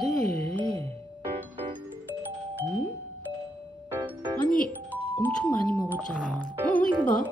돼. 응? 아니, 엄청 많이 먹었잖아. 응, 이거 봐.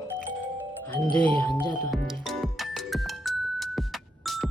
안 돼, 앉아도 안 돼.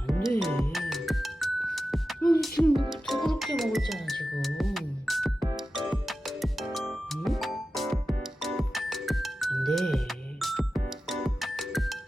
안 돼. 응, 지금 두 그릇째 먹었잖아, 지금. 응? 안 돼.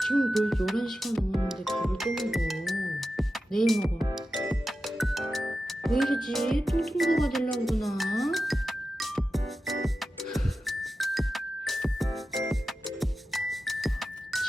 지금 뭘 11시간 넘었는데 밥을 또 먹어. 내일 먹어. 왜 이러지? 통통부가 되려고 그러나?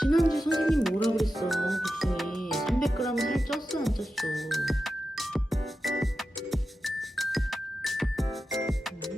지난주 선생님 뭐라 그랬어, 복숭이. 300g 살 쪘어, 안 쪘어? 응?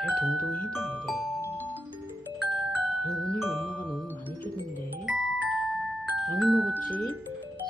발 동동 해도 안 돼.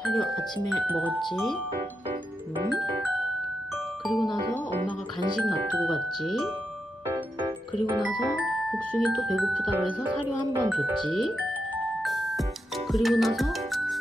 사료 아침에 먹었지? 응? 그리고 나서 엄마가 간식 놔두고 갔지? 그리고 나서 복숭이 또 배고프다고 해서 사료 한 번 줬지? 그리고 나서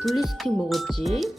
블리스틱 먹었지?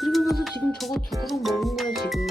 그리고 나서 지금 저거 두 그릇 먹은 거야 지금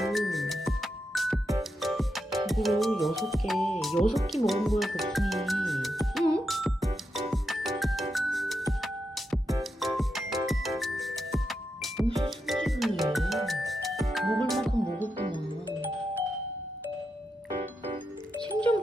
두 그릇 여섯 개 여섯 개 먹은 거야 복숭이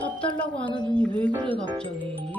밥 달라고 안 하더니 왜 그래 갑자기?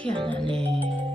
희한하네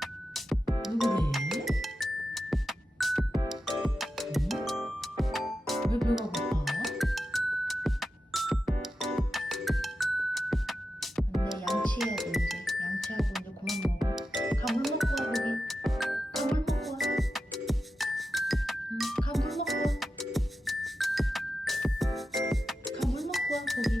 소리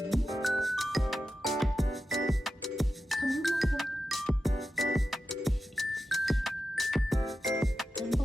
응? 선물 먹어 멤버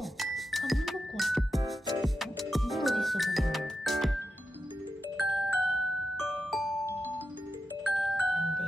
선물 먹고 어? 이걸 어디 있어 거기 안돼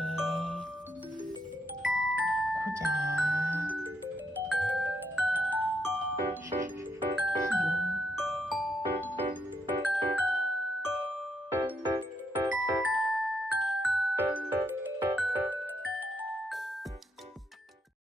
고자